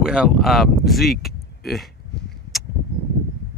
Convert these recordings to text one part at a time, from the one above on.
Well, um, Zeke, eh,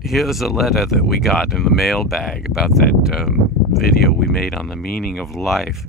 here's a letter that we got in the mailbag about that um, video we made on the meaning of life.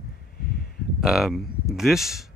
Um, this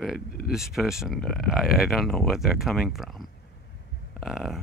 uh, this person, I, I don't know where they're coming from. Uh,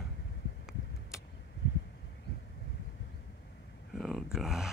oh God.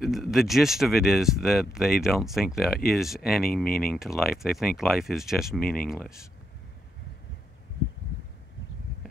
The, gist of it is that they don't think there is any meaning to life. They think life is just meaningless.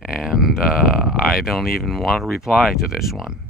And uh, I don't even want to reply to this one.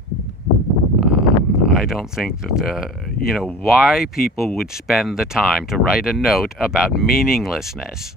Um, I don't think that the, you know, why people would spend the time to write a note about meaninglessness.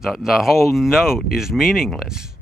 The, the whole note is meaningless.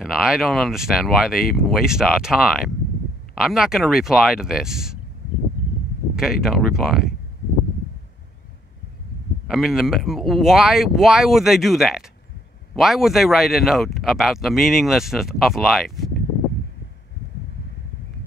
And I don't understand why they even waste our time. I'm not going to reply to this. Okay, don't reply. I mean, the, why why would they do that? Why would they write a note about the meaninglessness of life?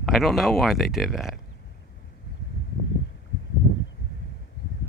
I don't know why they did that.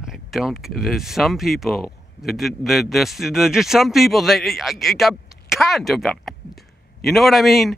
I don't. There's some people. There's, just some people that I can't. You know what I mean?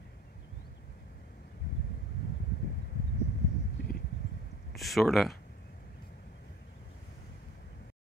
Sort of.